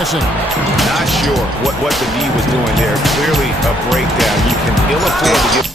position. Not sure what, what the D was doing there. Clearly a breakdown. You can ill afford to give.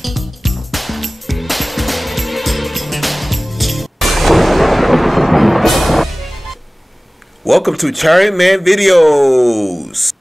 Welcome to Chariot Man Videos.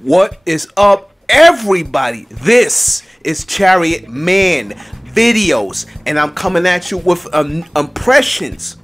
What is up, everybody? This is Chariot Man Videos, and I'm coming at you with um, impressions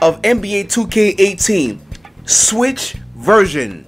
of NBA 2K18 Switch version.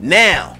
Now,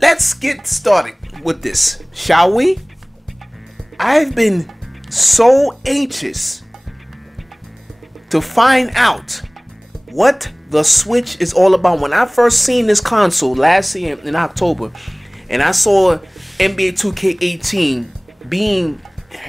let's get started with this, shall we? I've been so anxious to find out what the Switch is all about. When I first seen this console last year in October, and I saw NBA 2K18 being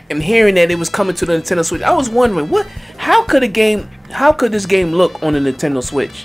and hearing that it was coming to the Nintendo Switch, I was wondering what, how could a game, how could this game look on the Nintendo Switch?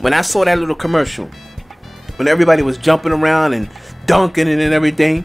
When I saw that little commercial, when everybody was jumping around and dunking it and everything,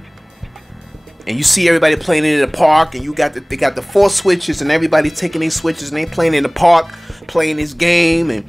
and you see everybody playing it in the park, and you got the, they got the four switches, and everybody taking these switches and they playing in the park, playing this game, and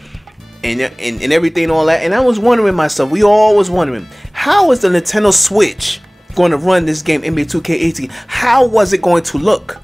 and and, and everything, and all that. And I was wondering myself, we all was wondering, how is the Nintendo Switch going to run this game NBA 2K18? How was it going to look?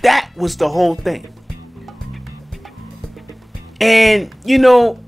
That was the whole thing. And you know,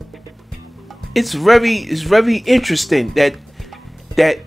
it's very it's very interesting that that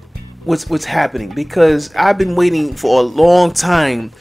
what's what's happening because I've been waiting for a long time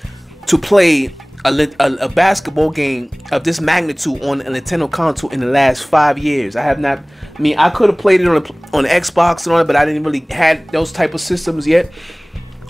to play a, a, a, basketball game of this magnitude on a Nintendo console in the last five years. I have not. I mean, I could have played it on a, on Xbox and on it, but I didn't really had those type of systems yet.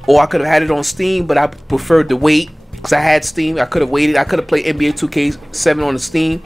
Or I could have had it on Steam, but I preferred to wait because I had Steam. I could have waited. I could have played NBA 2K7 on the Steam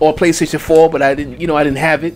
or PlayStation 4, but I didn't. You know, I didn't have it.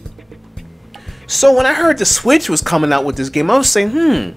So when I heard the Switch was coming out with this game, I was saying, hmm,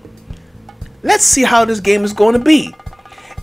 let's see how this game is going to be.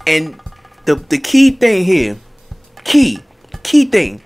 And the the key thing here, key, key thing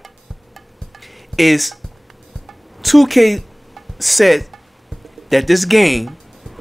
is 2K said that this game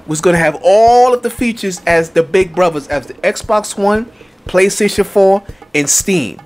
was going to have all of the features as the big brothers as the Xbox One, PlayStation 4, and Steam.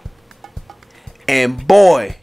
And boy,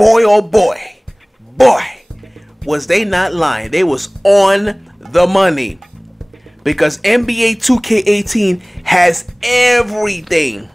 boy oh boy, boy, was they not lying. They was on the money. Because NBA 2K18 has everything.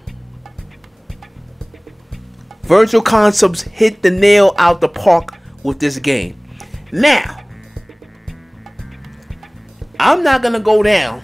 Virtual Concepts hit the nail out the park with this game. Now, I'm not going to go down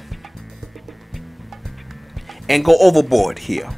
and go overboard here.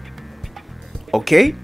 Okay?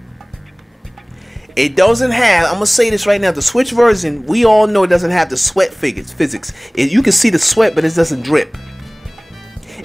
It doesn't have, I'm going to say this right now, the Switch version, we all know it doesn't have the sweat figures, physics. It, you can see the sweat, but it doesn't drip.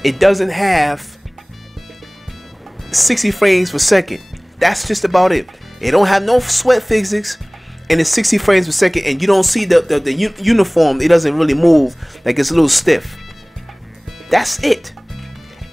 It doesn't have 60 frames per second. That's just about it. It don't have no sweat physics and it's 60 frames per second and you don't see the, the, the uniform. It doesn't really move like it's a little stiff. That's it.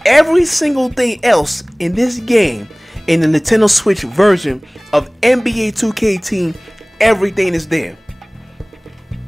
Every single thing else in this game in the Nintendo Switch version of NBA 2K18, everything is there.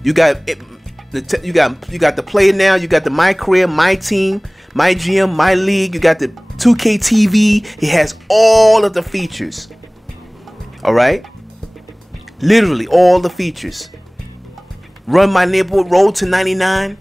You got it, you got you got the play now. You got the my career, my team, my GM, my league. You got the 2K TV. It has all of the features. All right, literally all the features. Run my neighborhood road to 99.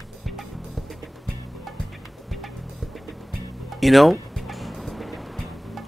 You know,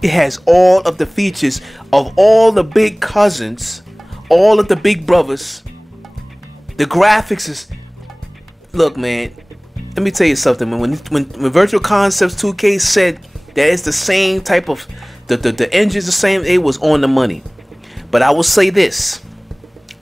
it has all of the features of all the big cousins, all of the big brothers. The graphics is look, man. Let me tell you something. Man. When when when Virtual Concepts 2K said that it's the same type of the the, the engine's the same, it was on the money. But I will say this: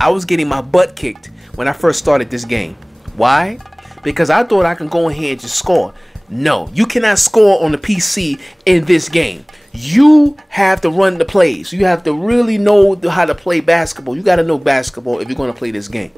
I was getting my butt kicked when I first started this game. Why? Because I thought I can go here and just score. No, you cannot score on the PC in this game. You have to run the plays. You have to really know how to play basketball. You got to know basketball if you're going to play this game.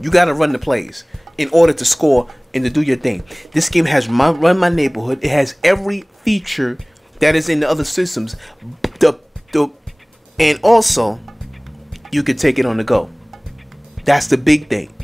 You got to run the plays in order to score and to do your thing. This game has my, Run My Neighborhood. It has every feature that is in the other systems. The, the, and also, you can take it on the go. That's the big thing.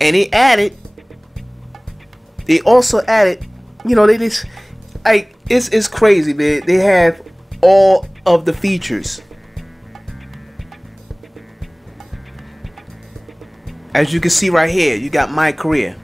And he added they also added, you know, they just like it's it's crazy, man. They have all of the features. As you can see right here, you got my career.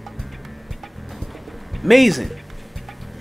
Amazing.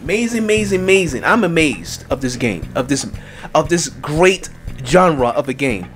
Amazing, amazing, amazing. I'm amazed of this game, of this of this great genre of a game.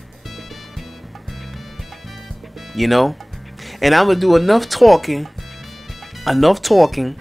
You know? And I'm gonna do enough talking, enough talking.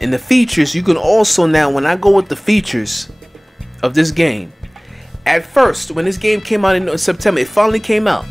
And the features, you can also now, when I go with the features of this game, at first, when this game came out in September, it finally came out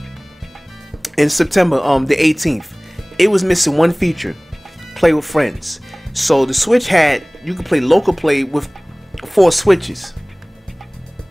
in September, um, the 18th. It was missing one feature, play with friends. So the Switch had you could play local play with four switches.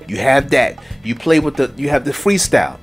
You have that. You play with the you have the freestyle.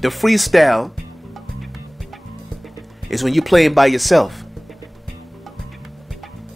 The freestyle is when you're playing by yourself.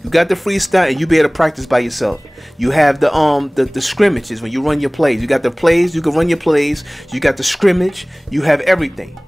You got the freestyle and you be able to practice by yourself. You have the um the, the scrimmages when you run your plays. You got the plays, you can run your plays, you got the scrimmage, you have everything.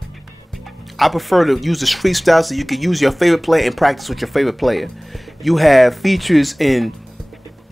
I prefer to use the freestyle so you can use your favorite player and practice with your favorite player. You have features in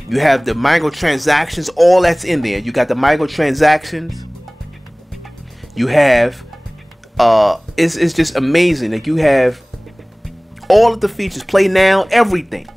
you have the microtransactions, all that's in there. You got the microtransactions. You have uh it's it's just amazing. Like you have all of the features, play now, everything.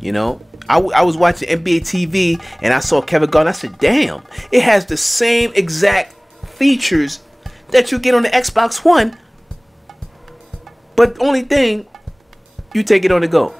You know, I, I was watching NBA TV and I saw Kevin Garnett. I said, damn, it has the same exact features that you get on the Xbox One. But only thing, you take it on the go.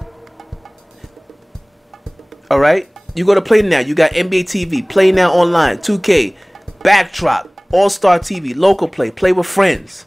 All right, you go to Play Now. You got NBA TV, Play Now Online, 2K, Backdrop, All Star TV, Local Play, Play with Friends.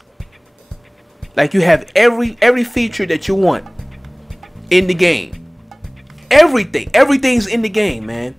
Like you have every every feature that you want in the game. Everything, everything's in the game, man.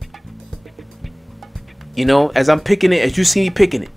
You know, as I'm picking it, as you see me picking it,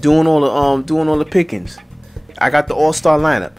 doing all the um, doing all the pickings. I got the All Star lineup.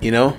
You know,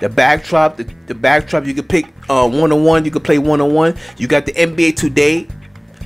the backdrop, the, the backdrop. You can pick uh, one on one. You can play one on one. You got the NBA Today.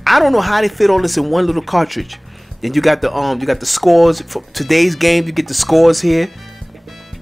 I don't know how they fit all this in one little cartridge. Then you got the um, you got the scores for today's game. You get the scores here.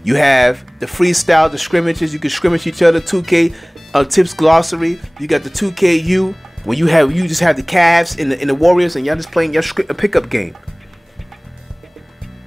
You have the freestyle, the scrimmages. You can scrimmage each other. 2K uh, tips glossary. You got the 2KU. When you have you just have the Cavs and the, and the Warriors, and y'all just playing your script, a pickup game.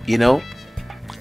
You know,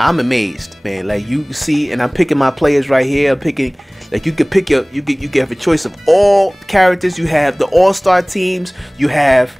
I'm amazed, man. Like you see, and I'm picking my players right here. I'm picking, like you can pick your, you get, you get a choice of all characters. You have the All Star teams. You have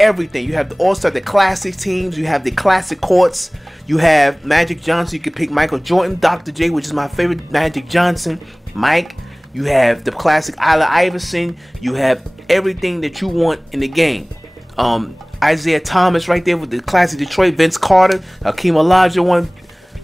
everything. You have the All Star, the classic teams. You have the classic courts. You have Magic Johnson. You can pick Michael Jordan, Dr. J, which is my favorite Magic Johnson, Mike. You have the classic Allen Iverson. You have everything that you want in the game. Um, Isiah Thomas right there with the classic Detroit, Vince Carter, Hakeem Olajuwon,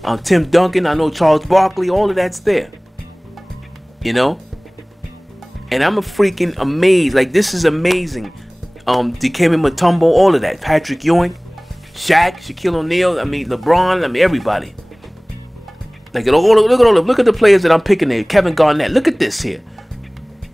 um, Tim Duncan. I know Charles Barkley. All of that's there. You know, and I'm a freaking amazed. Like this is amazing. Um, Dikembe Mutombo, all of that. Patrick Ewing, Shaq, Shaquille O'Neal. I mean LeBron. I mean everybody. Like look, look at all of. look at the players that I'm picking there. Kevin Garnett. Look at this here.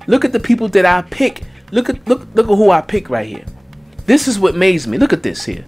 Look at the people that I pick. Look at look look at who I pick right here. This is what amazed me. Look at this here.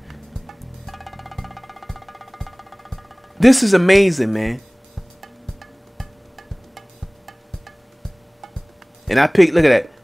This is amazing, man. And I picked, look at that.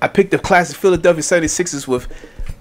I picked the classic Philadelphia 76ers with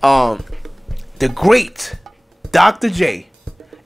um the great Dr. J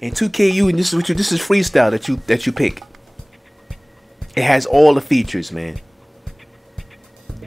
and 2KU, and this is what you this is freestyle that you that you pick. It has all the features, man.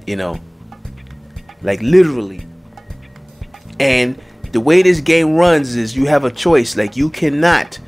You know. Like literally and the way this game runs is you have a choice. Like you cannot.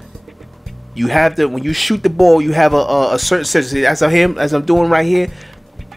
You have to when you shoot the ball, you have a, a, a certain sense. As I am as I'm doing right here,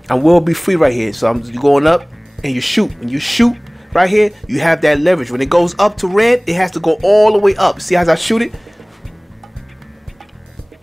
I World B. Free right here. So I'm going up and you shoot. When you shoot right here, you have that leverage. When it goes up to red, it has to go all the way up. See as I shoot it?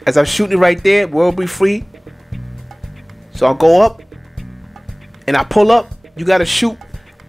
As I'm shooting it right there, World B. Free. So I'll go up and I pull up. You gotta shoot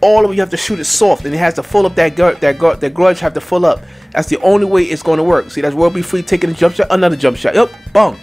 all you have to shoot it soft and it has to full up that gut that gut that grudge have to full up that's the only way it's going to work see that's World B. Free taking a jump shot another jump shot yep bung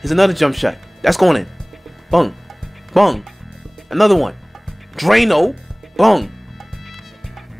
here's another jump shot that's going in bung bung another one drano bung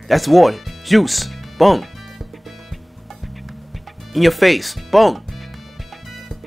that's water juice bung in your face. Boom.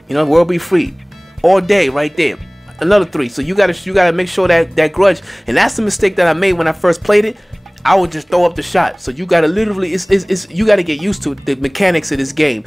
You know, World B. Free. All day, right there. Another three. So you gotta you gotta make sure that that grudge. And that's the mistake that I made when I first played it. I would just throw up the shot. So you gotta literally it's it's, it's you gotta get used to the mechanics of this game.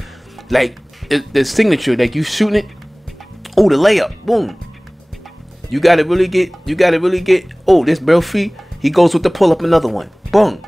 Like the signature, like you shooting it. Oh, the layup. Boom. You gotta really get you gotta really get oh this free. He goes with the pull up another one. Boom.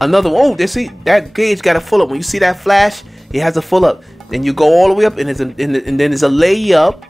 Another one. Oh, they see that gauge got a full up. When you see that flash, it has a full up. Then you go all the way up, and, it's a, and, and then there's a layup.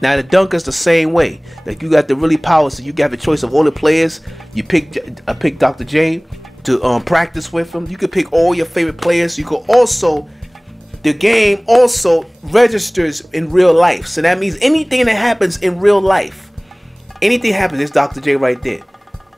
Now the dunk is the same way. Like you got the really power, so you got a choice of all the players. You pick, I pick Dr. J to um, practice with him. You could pick all your favorite players. You could also, the game also registers in real life. So that means anything that happens in real life, anything happens, it's Dr. J right there.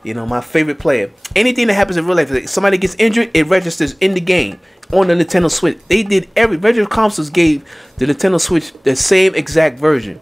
You know, my favorite player. Anything that happens in real life, if somebody gets injured, it registers in the game on the Nintendo Switch. They did every Virtual Consoles gave the Nintendo Switch the same exact version.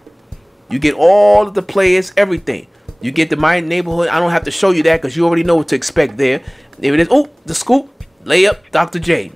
You get all of the players, everything. You get the My Neighborhood. I don't have to show you that because you already know what to expect there. There it is, oh, the scoop, layup, Dr. J.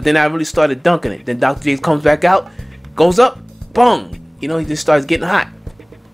But then I really started dunking it. Then Dr. J comes back out, goes up, boom. You know, he just starts getting hot.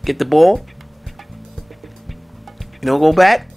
Get the ball. You know, go back,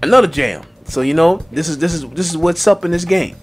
another jam. So you know, this is this is this is what's up in this game.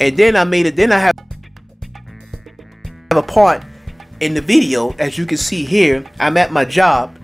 And then I made it. Then I have have a part in the video, as you can see here. I'm at my job,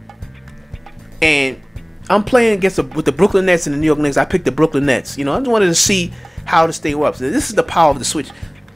and I'm playing against the, with the Brooklyn Nets and the New York Knicks. I picked the Brooklyn Nets. You know, I just wanted to see how to stay up. So this is the power of the Switch.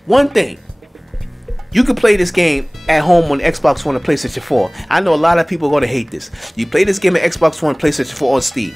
One thing, you can play this game at home on Xbox One or PlayStation 4. I know a lot of people are going to hate this. You play this game at Xbox One, PlayStation 4, on Steam.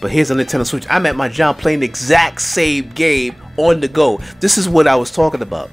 But here's a Nintendo Switch. I'm at my job playing the exact same game on the go. This is what I was talking about.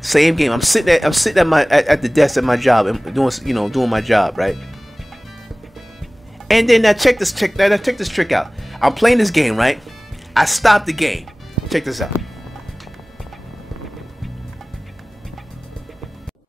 Same game. I'm sitting at I'm sitting at my at, at the desk at my job and doing you know doing my job right. And then now check this check now check this trick out. I'm playing this game right. I stop the game. Check this out.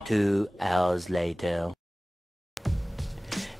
Two hours later.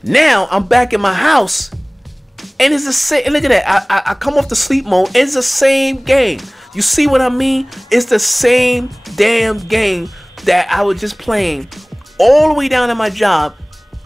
Now I'm back in my house, and it's the same. Look at that. I, I, I come off the sleep mode. It's the same game. You see what I mean? It's the same damn game that I was just playing all the way down at my job.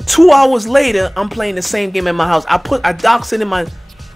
Two hours later, I'm playing the same game at my house. I put I docks it in my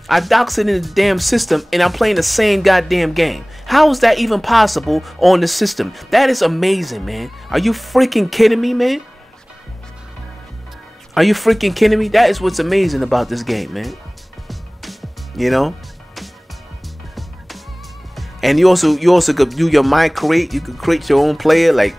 I docks it in the damn system and I'm playing the same goddamn game. How is that even possible on the system? That is amazing, man. Are you freaking kidding me, man? Are you freaking kidding me? That is what's amazing about this game, man. You know? And you also you also could do your mind create. You could create your own player. Like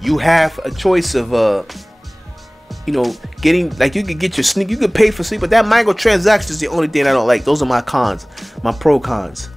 you have a choice of uh you know getting like you could get your sneak. You could pay for sleep, but that microtransaction is the only thing I don't like. Those are my cons, my pro cons.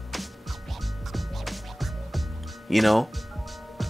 You know,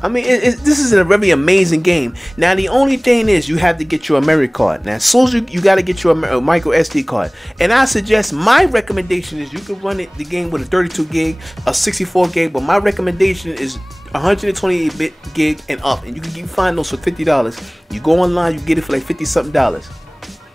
I mean, it, it, this is a very amazing game. Now, the only thing is you have to get your memory card. Now, as you, you got to get your uh, a micro SD card. And I suggest my recommendation is you can run it the game with a 32 gig, a 64 gig, but my recommendation is 128 bit gig and up. And you can find those for $50. You go online, you get it for like 50 something dollars.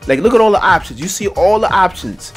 Like, look at all the options. You see all the options.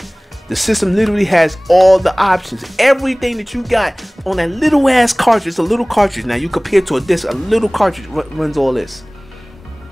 The system literally has all the options. Everything that you got on that little ass cartridge. A little cartridge. Now you compare to a disc, a little cartridge runs all this.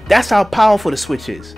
That's how powerful the Switch is.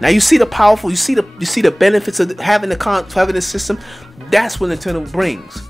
Now you see the powerful, you see the you see the benefits of having the con having the system. That's what Nintendo brings.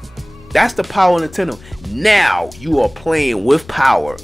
That's the power of Nintendo. Now you are playing with power.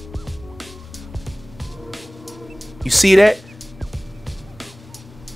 You see that?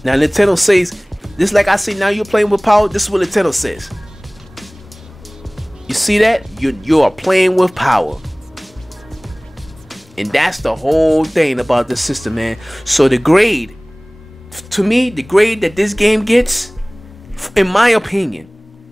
Now Nintendo says this like I see now you're playing with power. This is what Nintendo says. You see that? You you are playing with power. And that's the whole thing about the system, man. So the grade, to me, the grade that this game gets, in my opinion,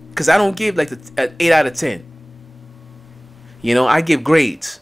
because I don't give like the 8 out of 10. You know, I give grades.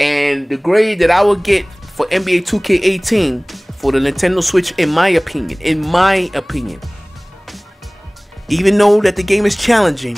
And the grade that I would get for NBA 2K18 for the Nintendo Switch, in my opinion, in my opinion, even though that the game is challenging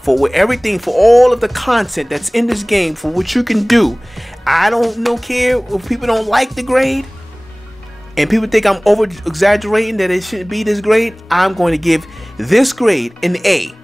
for everything for all of the content that's in this game for what you can do i don't no care if people don't like the grade and people think i'm over exaggerating that it shouldn't be this grade i'm going to give this grade an a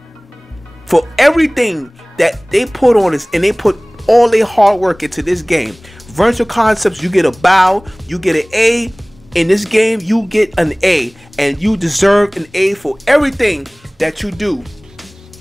for everything that they put on this and they put all their hard work into this game. Virtual Concepts, you get a bow, you get an A. In this game, you get an A, and you deserve an A for everything that you do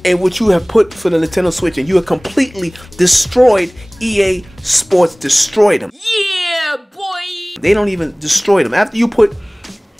and what you have put for the Nintendo Switch, and you have completely destroyed EA Sports, destroyed them. Yeah, boy. They don't even destroy them after you put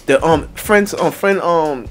the um friends um friend um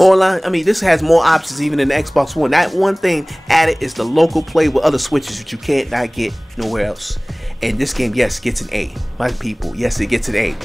online. I mean, this has more options even than the Xbox One. That one thing added is the local play with other switches that you can't not get nowhere else. And this game, yes, gets an A. My people, yes, it gets an A.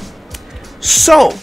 So,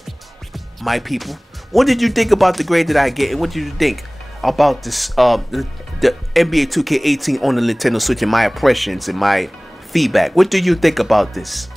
my people, what did you think about the grade that I get, and what did you think about this uh, the, the NBA 2K18 on the Nintendo Switch and my impressions and my feedback? What do you think about this?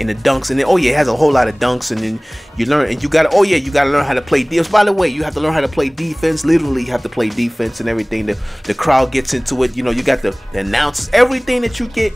in the dunks and then oh yeah it has a whole lot of dunks and then you learn and you gotta oh yeah you gotta learn how to play defense. By the way you have to learn how to play defense. Literally you have to play defense and everything. The, the crowd gets into it. You know you got the, the announcers everything that you get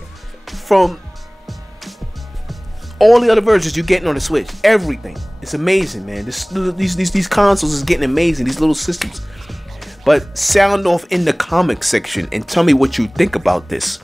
from all the other versions you're getting on the switch. Everything. It's amazing man. This, these, these these consoles is getting amazing these little systems. But sound off in the comment section and tell me what you think about this.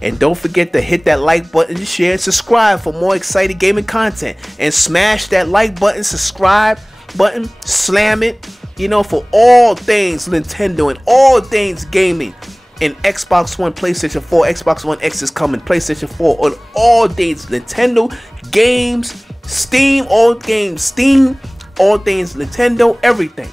And don't forget to hit that like button, share, and subscribe for more exciting gaming content. And smash that like button, subscribe button, slam it, you know, for all things Nintendo and all things gaming. And Xbox One, PlayStation 4, Xbox One X is coming, PlayStation 4 on all dates, Nintendo games, Steam, all games, Steam, all things Nintendo, everything.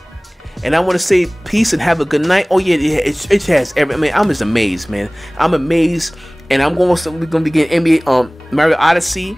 And I want to say peace and have a good night. Oh yeah, it, it has every. I mean, I'm just amazed, man. I'm amazed and I'm going to we're going to be getting NBA um Mario Odyssey.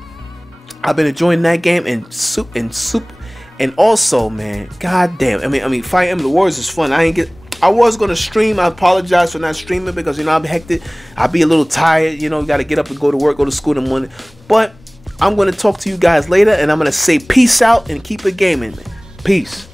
I've been enjoying that game and soup and soup and also man, god damn. I mean I mean Fire Emblem Warriors is fun. I ain't get I was gonna stream. I apologize for not streaming because you know I'm hectic. I'll be a little tired. You know, you got to get up and go to work, go to school in the morning. But I'm gonna talk to you guys later, and I'm gonna say peace out and keep it gaming. Peace.